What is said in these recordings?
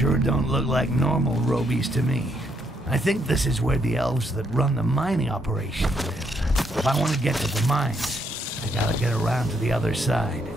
don't look like normal Robies to me. I think this is where the elves that run the mining operation live. If I want to get to the mines, I gotta get around to the other side.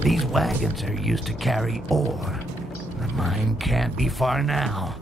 These wagons are used to carry ore. The mine can't be far now.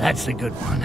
That's a good one.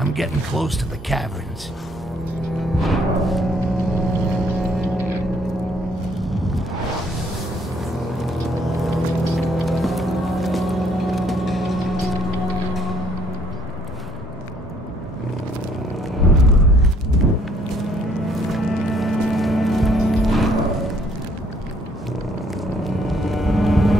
I'm getting close to the caverns.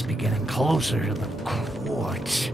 Must be getting closer to the quartz.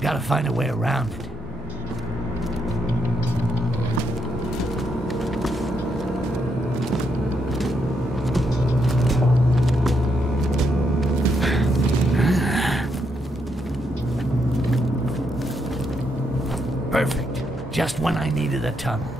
Gotta find a way around it. Perfect. Just when I needed a tunnel.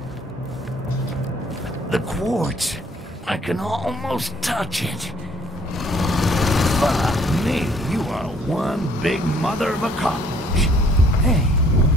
The quartz. I can almost touch it. Fuck me, you are one big mother of a cockroach. Hey,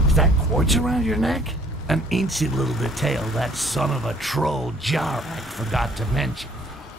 is that quartz around your neck? An eensy little detail that son of a troll Jarak forgot to mention.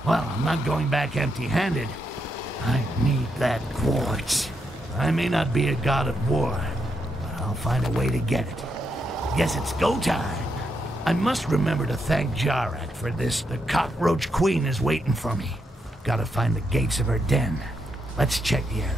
Well, I'm not going back empty-handed. I need that quartz. I may not be a god of war, but I'll find a way to get it. Guess it's go time. I must remember to thank Jarak for this. The cockroach queen is waiting for me. Gotta find the gates of her den. Let's check the area.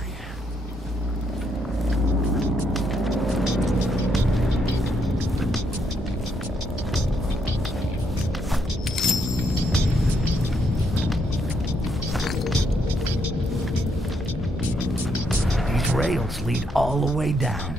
These rails lead all the way down.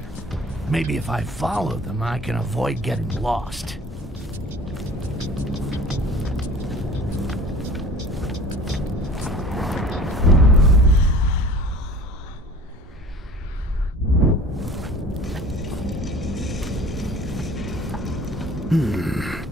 Maybe if I follow them, I can avoid getting lost. Hmm.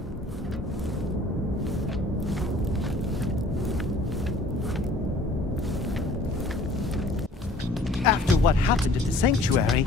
After what happened at the sanctuary,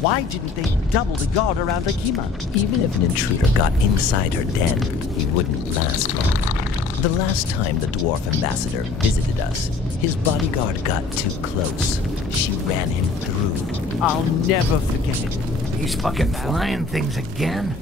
why didn't they double the guard around Akima? Even if an intruder got inside her den, he wouldn't last long. The last time the dwarf ambassador visited us, his bodyguard got too close. She ran him through. I'll never forget it. These fucking flying things again?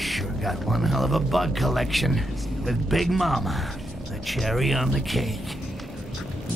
Sure got one hell of a bug collection. With Big Mama, the cherry on the cake.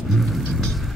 Hmm.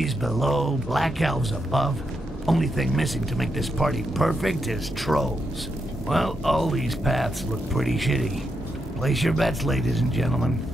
Robies below, black elves above. Only thing missing to make this party perfect is trolls. Well, all these paths look pretty shitty. Place your bets, ladies and gentlemen.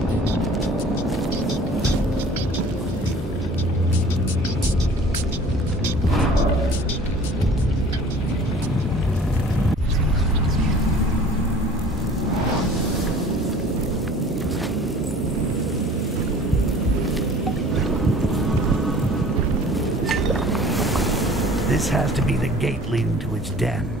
Gate leading to its den.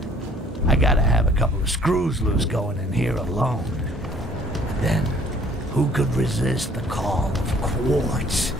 I gotta have a couple of screws loose going in here alone. And then, who could resist the call of quartz?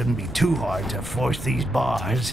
Shouldn't be too hard to force these bars.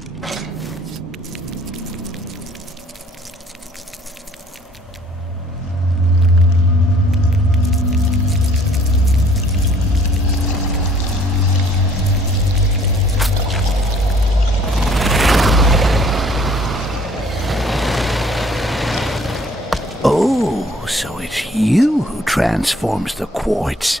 Oh, so it's you who transforms the quartz.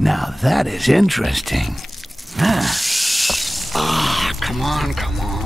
Now that is interesting. Ah, Ah, come on,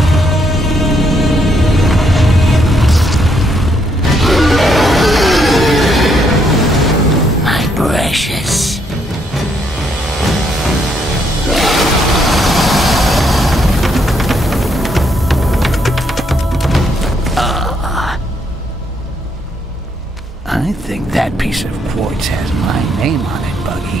I think that piece of quartz has my name on it, Buggy.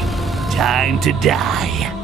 Time to die.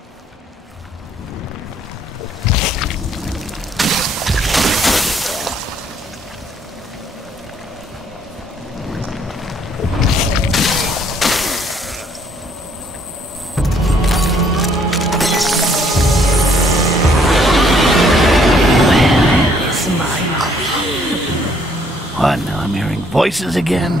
Voices again?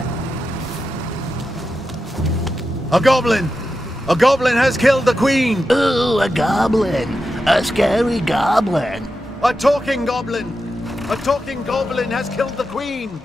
A goblin! A goblin has killed the queen! Ooh, a goblin. A scary goblin. A talking goblin! A talking goblin has killed the queen!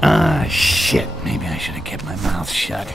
Ah, shit. Maybe I should have kept my mouth shut.